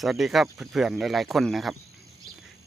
สวัสดีครับเพื่อนๆหลายๆคนนะครับ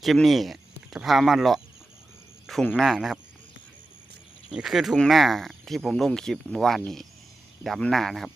คลิปนี้จะพามาเลาะทุ่งหน้านะครับ นี่คือทุ่งหน้าที่ผมลงคลิปเมื่อวานนี้ดำหน้านะครับ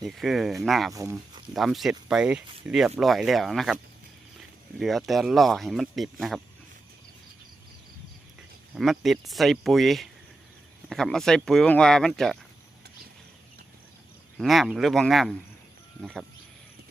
นี่คือหน้าผมดำเสร็จไปเรียบร้อยแล้วนะครับ เหลือแต่ล่อให้มันติดนะครับมันติดใส่ปุ๋ยนะครับมาใส่ปุ๋ยบางว่ามันจะง่ามหรือบ่งามนะครับ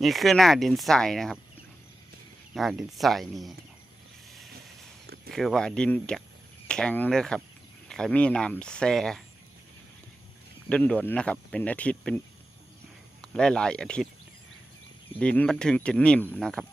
นี่คือหน้าดินทรายนะครับ หน้าดินทรายนี่ คือว่าดินอยากแข็งเลยครับใครมีน้ำแซ่ดนดนๆนะครับ เป็นอาทิตย์เป็นหลายๆอาทิตย์ ดินมันถึงจะนิ่มนะครับ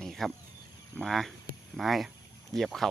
นี่ครับ มาหมาเหยียบเขา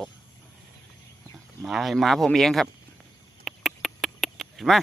หมาให้หมาผมเองครับเห็นไหม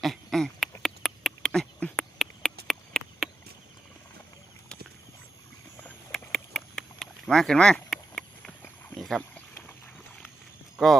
เอ๊ะเอ๊ะเอ๊ะ มาขึ้นมา นี่ครับ ก็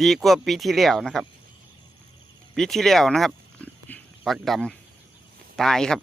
ดีกว่าปีที่แล้วนะครับ ปีที่แล้วนะครับ ปักดำตายครับ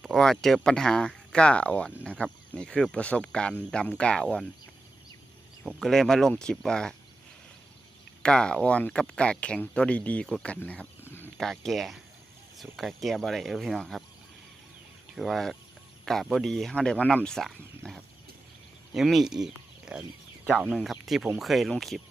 เพราะว่าเจอปัญหาก้าอ่อนนะครับ นี่คือประสบการณ์ดำก้าอ่อน ผมก็เลยมาลงคลิปว่าก้าอ่อนกับก้าแข็งตัวดีๆกว่ากันนะครับก้าแก่สุก้าแก่บ่ได้เอพี่น้องครับ คือว่า กาบดีเขาได้มานำสามนะครับ ยังมีอีกเจ้าหนึ่งครับ ที่ผมเคยลงคลิป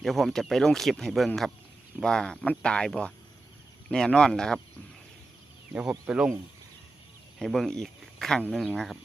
เดี๋ยวผมจะไปลงคลิปให้เบิ่งครับ ว่ามันตายบ่แน่นอนแหละครับ เดี๋ยวผมไปลงให้เบิ่งอีกครั้งหนึ่งนะครับ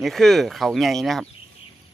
นี่คือเขาใหญ่นะครับ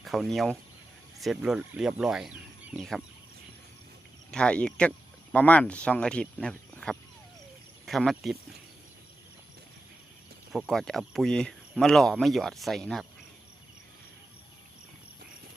เขาเหนียวเสร็จเรียบร้อยนี่ครับถ้ายอีกจักประมาณสองอาทิตย์นะครับข้ามาติดพวกก็จะเอาปุ๋ย มาหล่อมาหยอดใส่นะครับ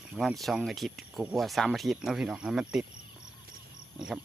ประมาณสองอาทิตย์กว่าๆสามอาทิตย์นะพี่น้องให้มันติดนี่ครับ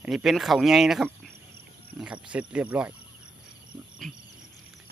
อันนี้เป็นเข่าใหญ่นะครับนี่ครับเสร็จเรียบร้อย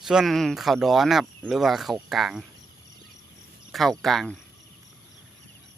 ส่วนเข่าดอนนะครับ หรือว่าเข่ากลางเข้ากลาง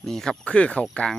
นี่ครับคือเข่ากลาง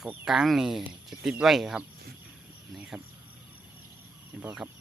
เข่ากลางนี่จะติดไว้ครับนี่ครับเห็นบ่ครับ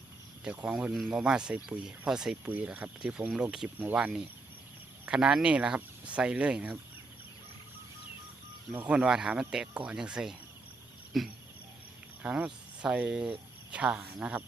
เจ้าของเพิ่นบ่มาใส่ปุ๋ยพ่อใส่ปุ๋ยแหละครับ ที่ผมลงคลิปเมื่อวานนี้ขนาดนี้แหละครับ ใส่เลยนะครับบางคนว่าถามมันแตกก่อนจังใส่ถ้าเราใส่ชานะครับ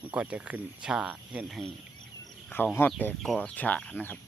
มันก็จะขึ้นชาเห็นให้ เขาห่อแตกก่อชานะครับ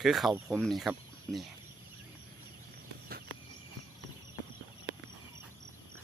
คือเขาผมนี่ครับ นี่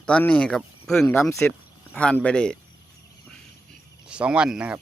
ตอนนี้กับพิ่งรำเสร็จผ่านไปได้ สองวันนะครับ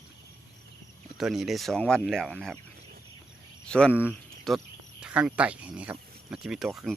ตัวนี้ได้สองวันแล้วนะครับ ส่วนตัวข้างใต้นี่ครับ มันจะมีตัวข้าง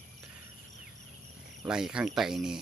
ไหลข้างใต้นี่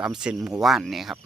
ดำเส้นหมู่ว่านนี่ครับ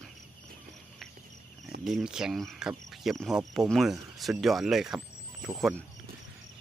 ดินแข็งครับเก็บหัวโปมือสุดยอดเลยครับ ทุกคน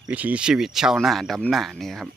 วิถีชีวิตชาวนาดำหน้านี่ครับ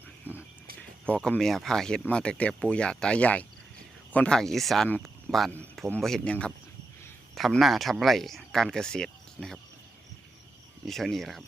พอก็เมียพาเฮ็ดมาแต่แต่ปู่ย่าตายายคนภาคอีสานบ้านผมบ่เห็นยังครับ ทำหน้าทำไรการเกษตรนะครับนี่เท่านี้แหละครับ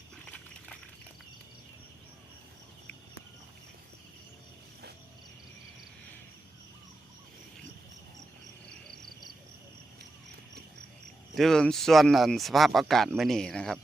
ถึงส่วนสภาพอากาศเมื่อนี้นะครับ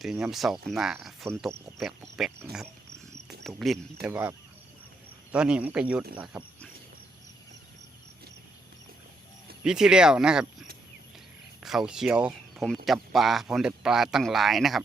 ถึงยามเสาร์หน้าฝนตกปกแปกปกแปกนะครับ ตกลิ่นแต่ว่า ตอนนี้มันก็หยุดแล้วครับ ปีที่แล้วนะครับ เขาเขียว ผมจับปลาผมได้ปลาตั้งหลายนะครับ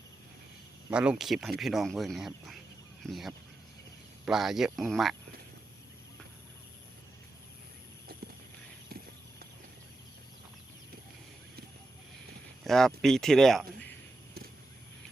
มาลงคลิปให้พี่น้องเบิ่งนะครับ นี่ครับ ปลาเยอะมากๆแล้วปีที่แล้ว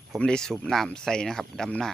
ผมได้สูบน้ำใส่นะครับดำหน้า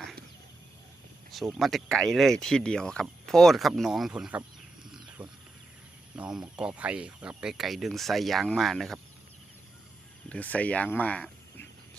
สูบมาแต่ไก่เลยที่เดียวครับ โพดครับน้องผลครับ น้องมากอไผ่ครับไปไก่ดึงใส่ยางมานะครับ ดึงใส่ยางมา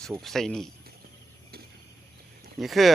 สูบใส่นี่นี่คือ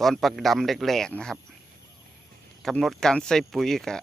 ตอนปักดำแรกๆนะครับกำหนดการใส่ปุ๋ยกะ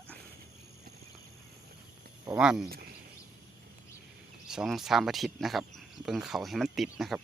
ประมาณสองสามอาทิตย์นะครับ เบิ่งเขาให้มันติดนะครับ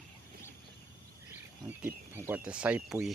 มันติดผมก็จะใส่ปุ๋ย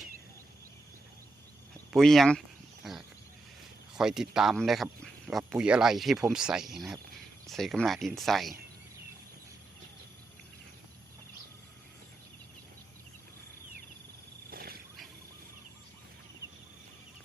ปุ๋ยยัง อยติดตามนะครับ ว่าปุ๋ยอะไรที่ผมใส่นะครับ ใส่กำลังดินใส่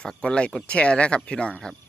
ฝากกดไลค์กดแชร์นะครับพี่น้องครับ